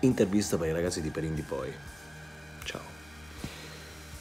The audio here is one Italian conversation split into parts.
Intervista per i ragazzi di Perindi poi. Ciao.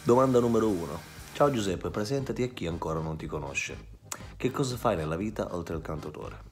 Domanda numero uno. Ciao Giuseppe, presentati a chi ancora non ti conosce. Che cosa fai nella vita oltre al cantautore?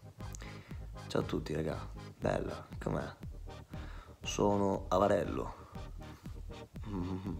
Ciao a tutti, raga. Bella, com'è? Sono Avarello. Mm-hmm.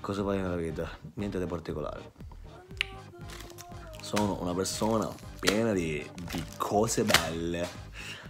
Cosa fai nella vita? Niente di particolare. Sono una persona piena di, di cose belle.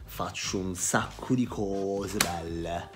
Faccio un sacco di cose belle.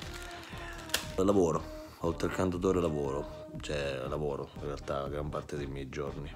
Lavoro, oltre al cantautore lavoro. Cioè, lavoro in realtà gran parte dei miei giorni.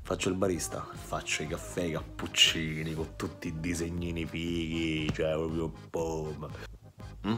Faccio il barista, faccio i caffè, i cappuccini con tutti i disegnini fighi, cioè proprio boom. Mm?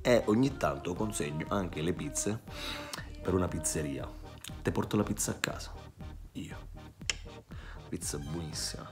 E ogni tanto consegno anche le pizze per una pizzeria. Te porto la pizza a casa. Io. Pizza buonissima.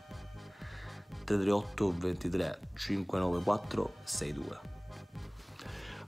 338 23 594 62.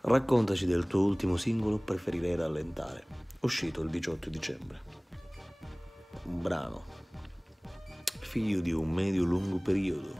Raccontaci del tuo ultimo singolo Preferirei rallentare, uscito il 18 dicembre. Un brano figlio di un medio-lungo periodo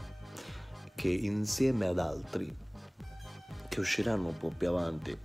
che insieme ad altri che usciranno un po' più avanti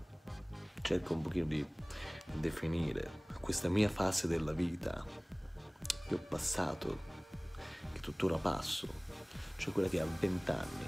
cerca un pochino di definire questa mia fase della vita che ho passato, tuttora passo, cioè quella che a 20 anni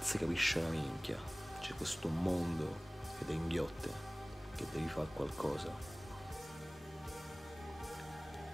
si capisce la minchia, c'è questo mondo che ti inghiotte, che devi fare qualcosa.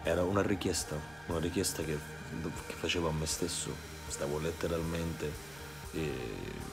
Era una richiesta, una richiesta che, che facevo a me stesso, stavo letteralmente eh,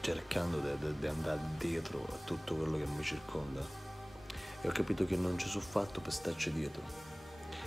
cercando di andare dietro a tutto quello che mi circonda e ho capito che non ci sono fatto per starci dietro.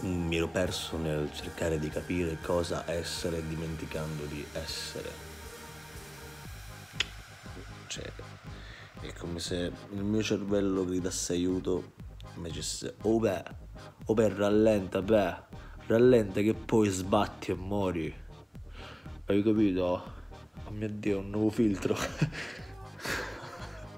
Mi ero perso nel cercare di capire cosa essere dimenticando di essere. Cioè, è come se il mio cervello gridasse aiuto, mi dicesse, oh beh, oh beh, rallenta, beh, rallenta che poi sbatti e muori. Hai capito? Oh mio Dio, un nuovo filtro.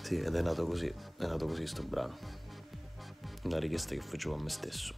sì, ed è nato così, è nato così sto brano. Una richiesta che facevo a me stesso.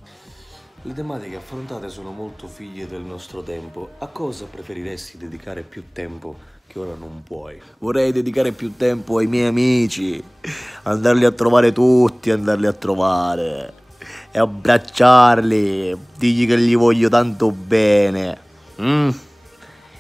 Le tematiche affrontate sono molto figlie del nostro tempo. A cosa preferiresti dedicare più tempo che ora non puoi? Vorrei dedicare più tempo ai miei amici, andarli a trovare tutti, andarli a trovare e abbracciarli, digli che gli voglio tanto bene. Mm?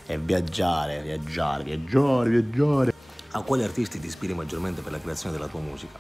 E viaggiare, viaggiare, viaggiare, viaggiare. A quali artisti ti ispiri maggiormente per la creazione della tua musica?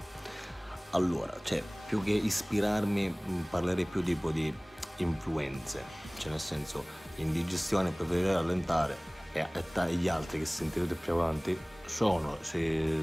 Allora, cioè, più che ispirarmi, parlerei più tipo di influenze, cioè nel senso, indigestione preferirei rallentare e, e gli altri che sentirete più avanti sono, se, eh,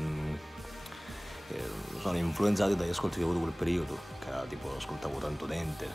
sono influenzati dagli ascolti che ho avuto quel periodo, che era tipo ascoltavo tanto Dente,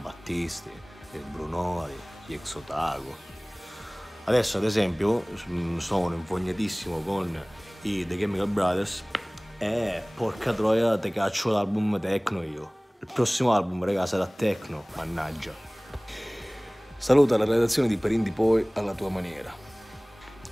Battisti, Brunori, gli Exotago, Adesso ad esempio sono infognatissimo con i The Chemical Brothers e porca troia te caccio l'album techno io. Il prossimo album raga sarà techno, mannaggia. Saluta la redazione di Perindi poi alla tua maniera.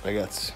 Ragazzi,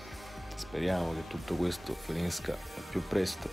speriamo che tutto questo finisca al più presto,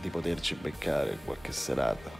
di poterci beccare qualche serata,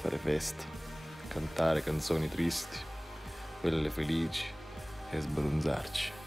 fare festa, cantare canzoni tristi, quelle felici e sbronzarci.